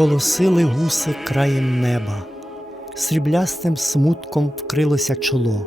Відголосили гуси краєм неба, сріблястим смутком вкрилося чоло.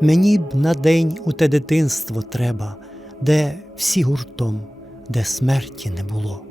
Мені б на день у те дитинство треба, де всі гуртом, де смерті не було,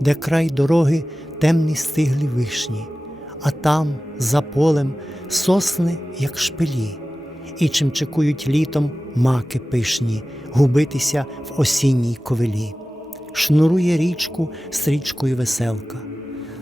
де край дороги темні стиглі вишні, а там, за полем, сосни, як шпилі, і чимчикують літом маки пишні, губитися в осінній ковилі шнурує річку стрічкою веселка.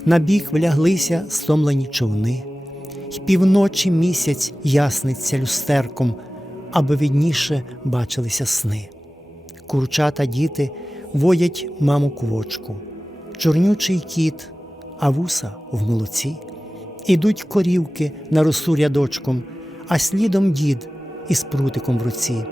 На бік вляглися стомлені човни, й півночі місяць ясниться люстерком, аби відніше бачилися сни. Курчата діти водять маму квочку, чорнючий кіт, а вуса в молоці. Ідуть корівки на росу рядочком, а слідом дід із прутиком в руці,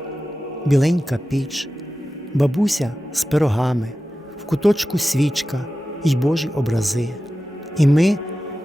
біленька піч, бабуся з пирогами, в куточку свічка й Божі образи. І ми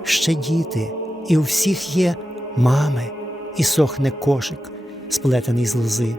ще діти, і у всіх є мами, і сохне кошик, сплетений з лози.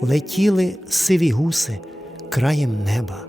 Летіли сиві гуси краєм неба.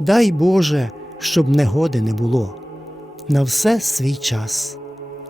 Дай Боже, щоб негоди не було. На все свій час.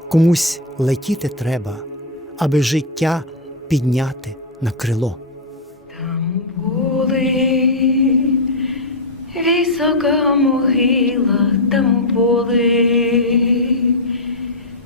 Комусь летіти треба, аби життя підняти на крило. Були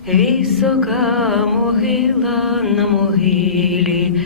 висока могила на могилі,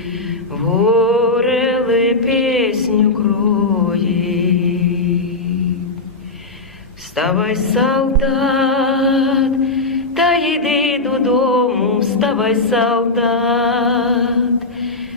горели пісню крої. Вставай, солдат, та йди додому, вставай, солдат,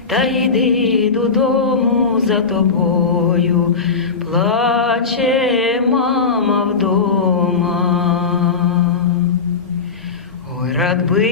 та йди додому за тобою, плаче мама вдома. Рад би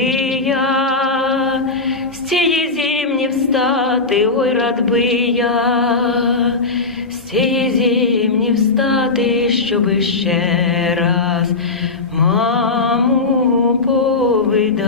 я з цієї зімні встати, ой, рад би я з цієї зімні встати, щоби ще раз маму повидати.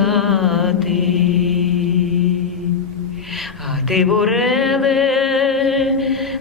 А ти вореле,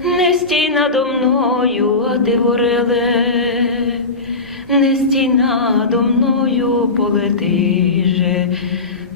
не стій надо мною, а ти вореле, не стій надо мною, полети же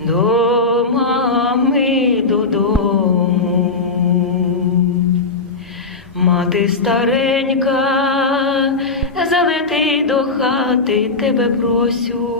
до мами додому. Мати старенька, залети до хати, тебе просю,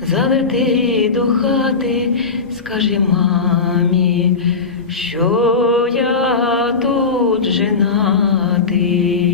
залети до хати, скажи мамі, що я тут женатий.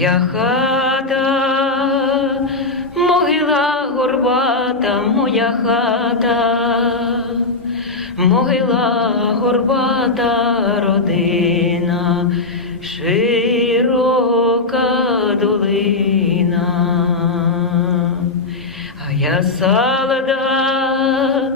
Моя хата, могила горбата, моя хата, могила горбата родина, широка долина. А я солдат,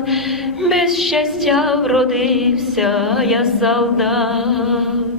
без щастя вродився, я солдат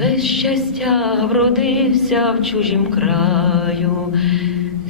без щастя вродився в чужім краю,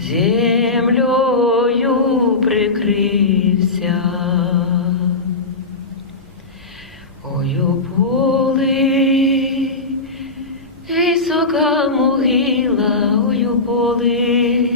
землею прикрився. Ой, у полі висока могила, ой, у полі,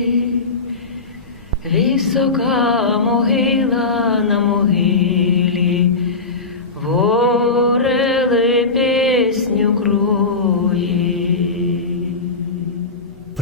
висока могила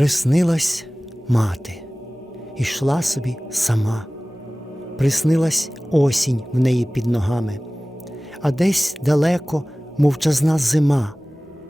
Приснилась мати, ішла собі сама. Приснилась осінь в неї під ногами, а десь далеко мовчазна зима,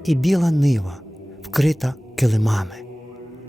і біла нива, вкрита килимами,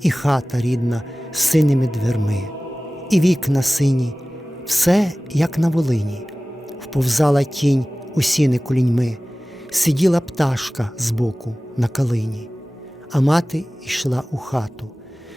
і хата рідна з синими дверми, і вікна сині, все як на волині, вповзала тінь у сіни куліньми, сиділа пташка збоку на калині, а мати йшла у хату.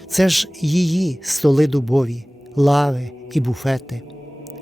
Це ж її столи дубові, лави і буфети.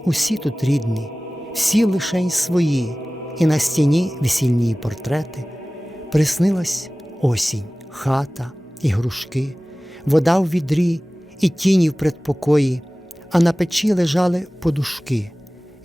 Усі тут рідні, всі лишень свої, і на стіні весільні портрети. Приснилась осінь, хата і грушки, вода в відрі і тіні в предпокої, а на печі лежали подушки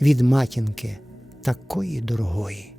від матінки такої дорогої.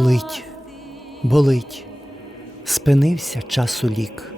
Болить, болить, спинився часу лік.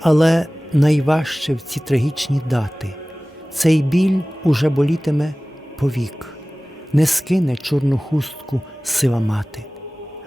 Але найважче в ці трагічні дати. Цей біль уже болітиме повік, не скине чорну хустку сива мати,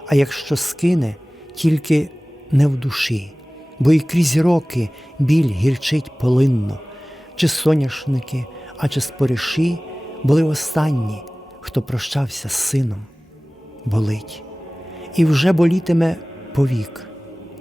а якщо скине, тільки не в душі, бо і крізь роки біль гірчить полинно, чи соняшники, а чи спориші були останні, хто прощався з сином. Болить, і вже болітиме повік.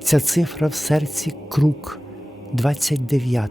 Ця цифра в серці круг 29.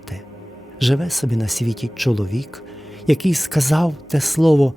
Живе собі на світі чоловік, який сказав те слово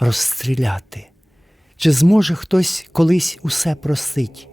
розстріляти. Чи зможе хтось колись усе простить?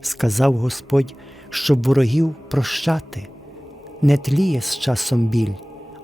Сказав Господь, щоб ворогів прощати. Не тліє з часом біль,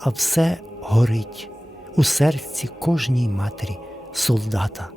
а все горить у серці кожній матері солдата.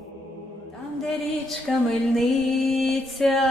Де річка мельниця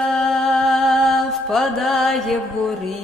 впадає в горинь,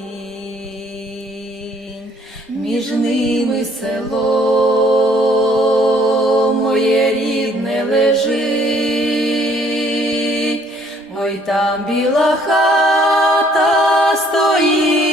між ними село моє рідне лежить, ой там біла хата стоїть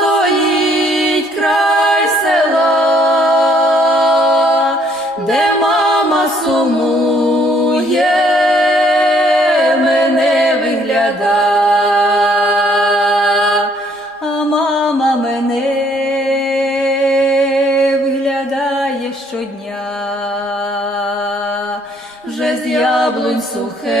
вже з яблунь сухе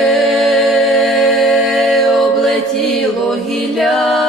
облетіло гілля,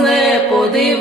ясне подивись,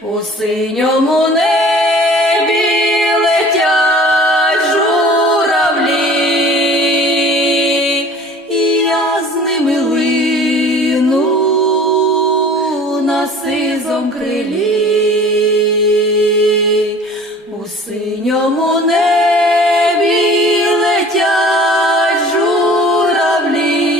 у синьому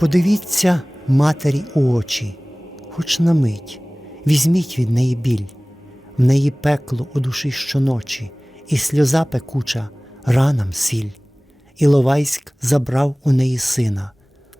Подивіться матері у очі, хоч на мить, візьміть від неї біль, в неї пекло у душі щоночі, і сльоза пекуча ранам сіль. Іловайськ забрав у неї сина,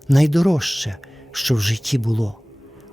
найдорожче, що в житті було,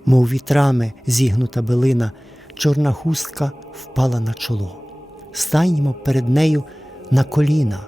мов вітрами зігнута билина, чорна хустка впала на чоло. Станьмо перед нею на коліна,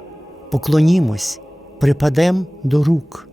поклонімось, припадем до рук.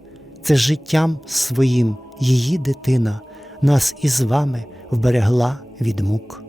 Це життям своїм її дитина нас із вами вберегла від мук.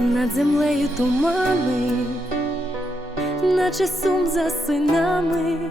Над землею тумани, наче сум за синами,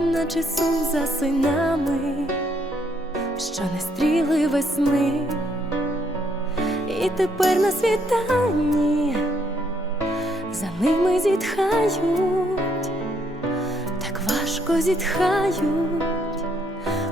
наче сум за синами, що не стріли весни, і тепер на світанні за ними зітхають, так важко зітхають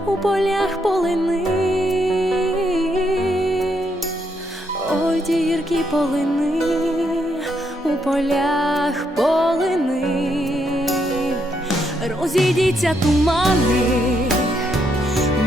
у полях полини. Ой, гіркі полини, у полях полини, розійдіться тумани,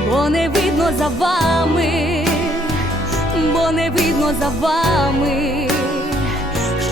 бо не видно за вами, бо не видно за вами,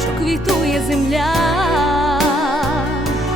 що квітує земля.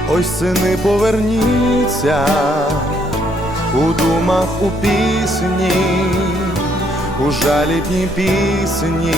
Ой, сини, поверніться у думах у пісні, у жалібній пісні,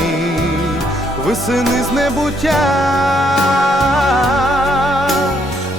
ви сини з небуття.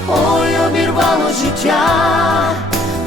Ой, обірвало життя,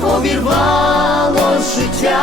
обірвало життя,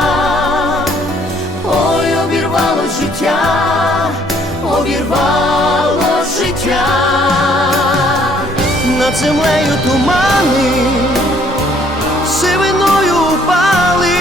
ой, обірвало життя, обірвало життя. Над землею тумани, сивиною упали,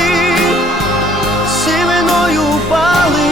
сивиною упали,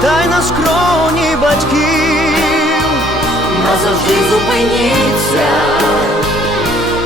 та й на скроні батьків. Назавжди зупиніться,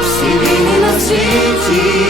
всі війни на світі,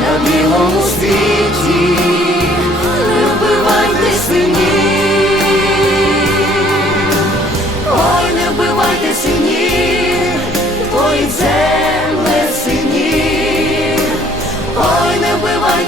на білому світі,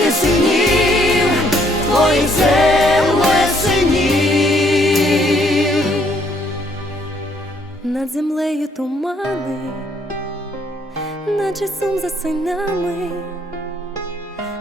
вбивайте синів, твої земле синів. Над землею тумани, наче сум за синами,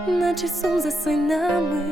наче сум за синами,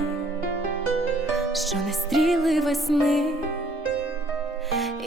що не стріли весни,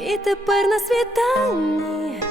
і тепер на світанні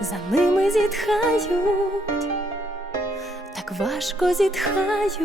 за ними зітхають, важко зітхають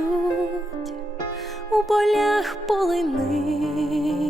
у полях полини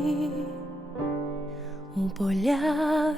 у полях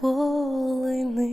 полини.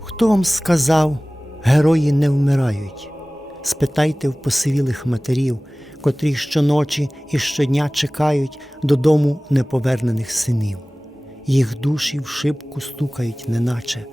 Хто вам сказав, герої не вмирають? Спитайте в посивілих матерів, котрі щоночі і щодня чекають додому неповернених синів. Їх душі в шибку стукають, неначе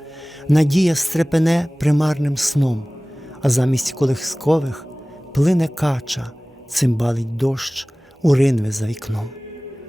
надія стрепене примарним сном, а замість колискових плине кача, цимбалить дощ у ринве за вікном.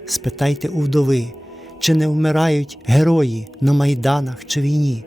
Спитайте у вдови, чи не вмирають герої на майданах чи війні.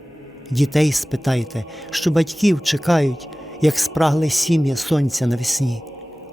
Дітей спитайте, що батьків чекають, як спрагле сім'я сонця навесні.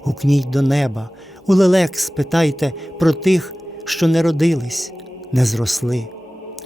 Гукніть до неба, у лелек спитайте про тих, що не родились, не зросли,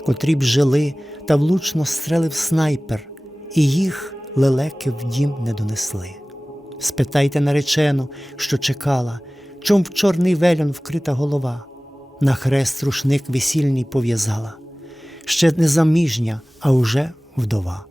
котрі б жили та влучно стрелив снайпер, і їх лелеки в дім не донесли. Спитайте наречену, що чекала, чом в чорний вельон вкрита голова, на хрест рушник весільний пов'язала ще не заміжня, а уже вдова.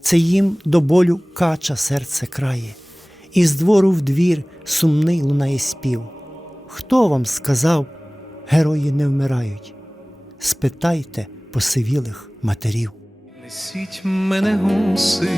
Це їм до болю кача серце крає, і з двору в двір сумний лунає спів. Хто вам сказав, герої не вмирають? Спитайте посивілих матерів. Несіть мене гуси,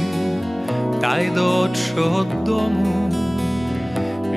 та й до отчого дому,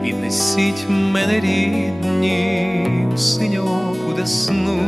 віднесіть мене рідні в синьоку десну,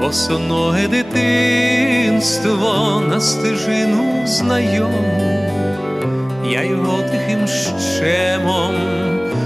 босоноге дитинство на стежину знайому, я його тихим щемом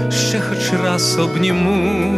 ще хоч раз обніму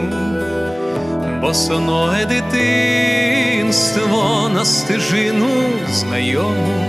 босоноге дитинство на стежину знайому,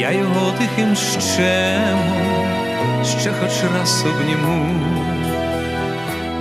я його тихим щемом ще хоч раз обніму,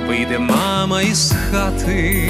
вийде мама із хати,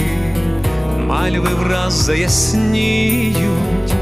мальви враз заясніють,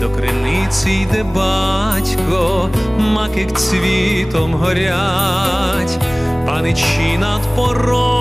до криниці йде батько, маки цвітом горять, паничі над порогом,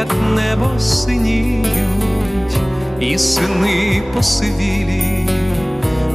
як небо синіють, і сини посивілі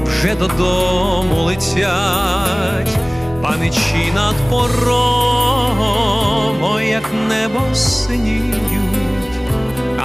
вже додому летять, паничі над порогом, як небо синіють,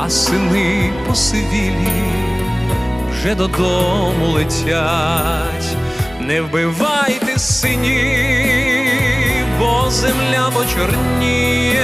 а сини посивілі вже додому летять, не вбивайте синів, бо земля почорніє,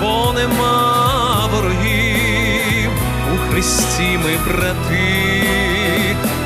бо нема ворогів у Христі ми брати,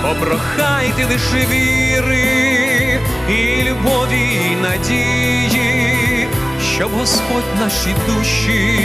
попрохайте лише віри і любові, і надії, щоб Господь наші душі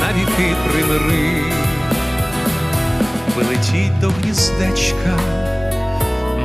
навіки примирив. Вилетіть до гніздечка,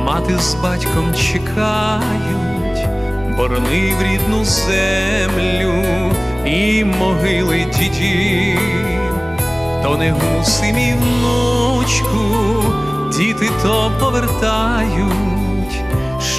мати з батьком чекають, борони в рідну землю і могили дідів, то не гуси мій внучку, діти то повертають,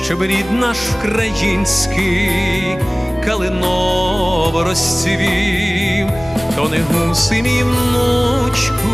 щоб рід наш український калиново розцвів, то не гуси мій внучку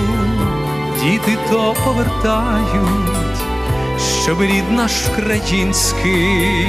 діти то повертають, щоб рід наш український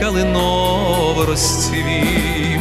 калиново розцвів.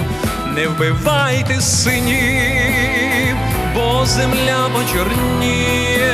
Не вбивайте синів, бо земля почорніє,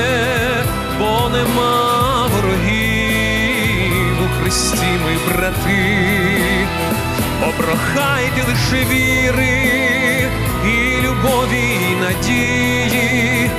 бо нема ворогів у Христі ми брати. Попрохайте лише віри і любові, і надії,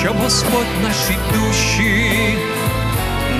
щоб Господь наші душі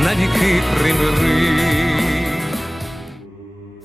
навіки примирив.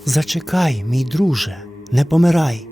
Зачекай, мій друже, не помирай,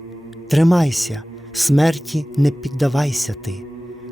тримайся, смерті не піддавайся ти,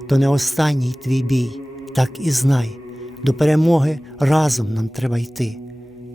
то не останній твій бій, так і знай, до перемоги разом нам треба йти.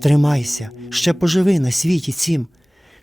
Тримайся, ще поживи на світі цім,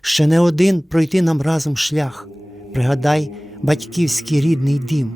ще не один пройти нам разом шлях. Пригадай батьківський рідний дім,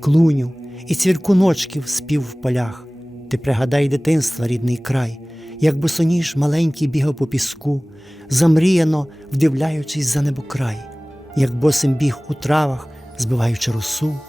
клуню і цвіркуночків спів в полях. Ти пригадай дитинства рідний край, як босоніж маленький бігав по піску, замріяно вдивляючись за небокрай, як босим біг у травах, збиваючи росу.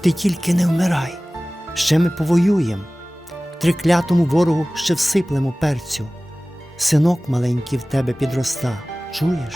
Ти тільки не вмирай, ще ми повоюєм, триклятому ворогу ще всиплемо перцю. Синок маленький в тебе підроста, чуєш?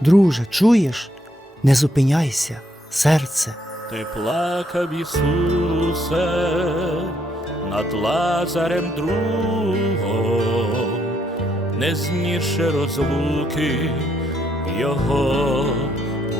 Друже, чуєш? Не зупиняйся, серце. Ти плакав, Ісусе, над Лазарем другом, не знісши розлуки, Його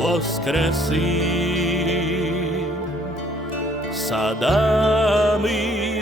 воскресив. Садами,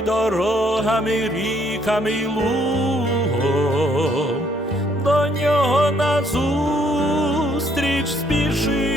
дорогами, ріками лугом, до нього назустріч спіши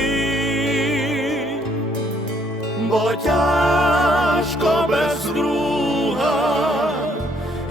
бо тяжко без друга,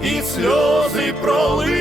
і сльози пролились,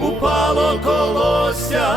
упало колося,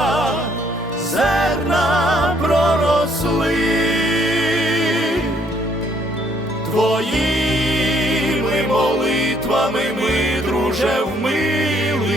зерна проросли. Твоїми молитвами ми, друже, вмились,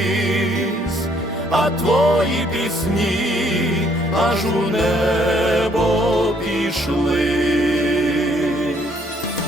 а твої пісні аж у небо пішли.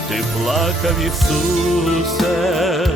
Ти плакав, Ісусе,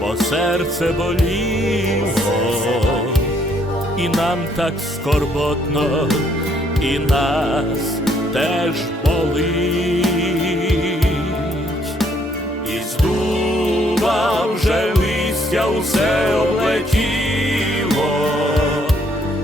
бо серце боліло, і нам так скорботно, і нас теж болить. І з дуба вже листя усе облетіло,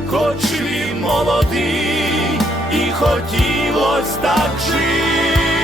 хоч він молодий, і хотілось так жить,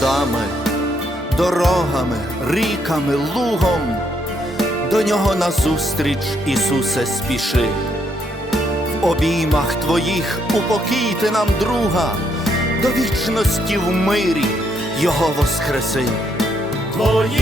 Садами, дорогами, ріками, лугом, до нього назустріч, Ісусе, спіши. В обіймах твоїх упокійте нам друга, до вічності в мирі Його воскреси. Твоїми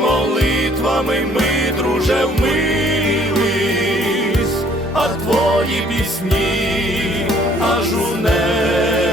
молитвами ми, друже, вмились, а твої пісні аж у небо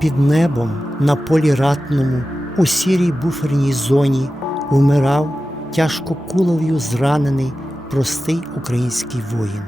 Під небом на полі ратному, у сірій буферній зоні, вмирав тяжко кулов'ю зранений простий український воїн.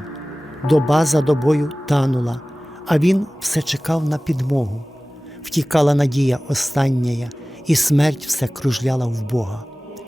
Доба за добою танула, а він все чекав на підмогу. Втікала надія остання, і смерть все кружляла в Бога.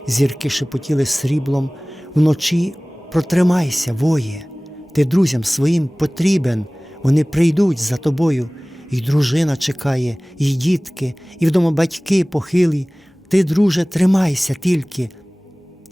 Зірки шепотіли сріблом, вночі протримайся, воє. Ти друзям своїм потрібен, вони прийдуть за тобою, і дружина чекає, і дітки, і вдома батьки похилі. Ти, друже, тримайся тільки.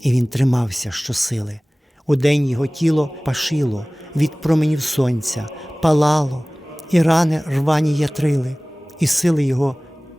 І він тримався щосили. Удень його тіло пашило від променів сонця, палало, і рани рвані ятрили, і сили його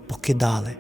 покидали.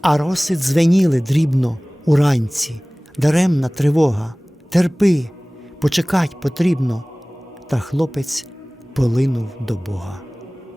А роси дзвеніли дрібно уранці, даремна тривога, терпи, почекать потрібно. Та хлопець полинув до Бога.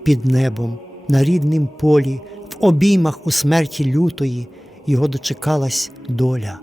Під небом, на ріднім полі, в обіймах у смерті лютої його дочекалась доля.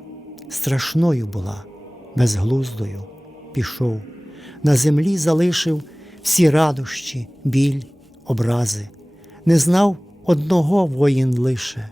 Страшною була, безглуздою пішов, на землі залишив всі радощі, біль, образи. Не знав одного воїн лише,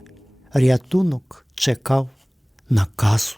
рятунок чекав наказу.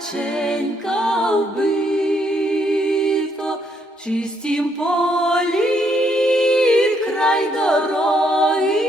Козаченька вбито, чистім полі край дороги,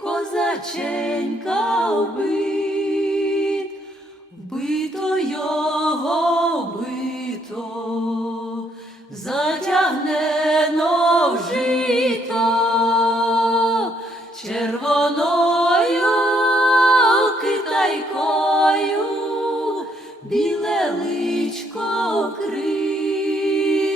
козаченька вбит.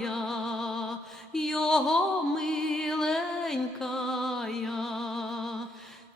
я, його миленька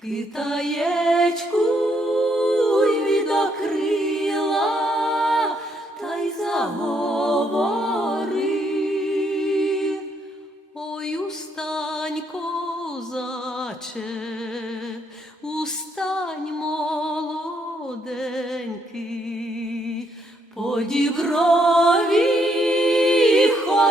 китає.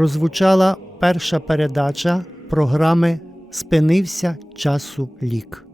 прозвучала перша передача програми Спинився часу лік.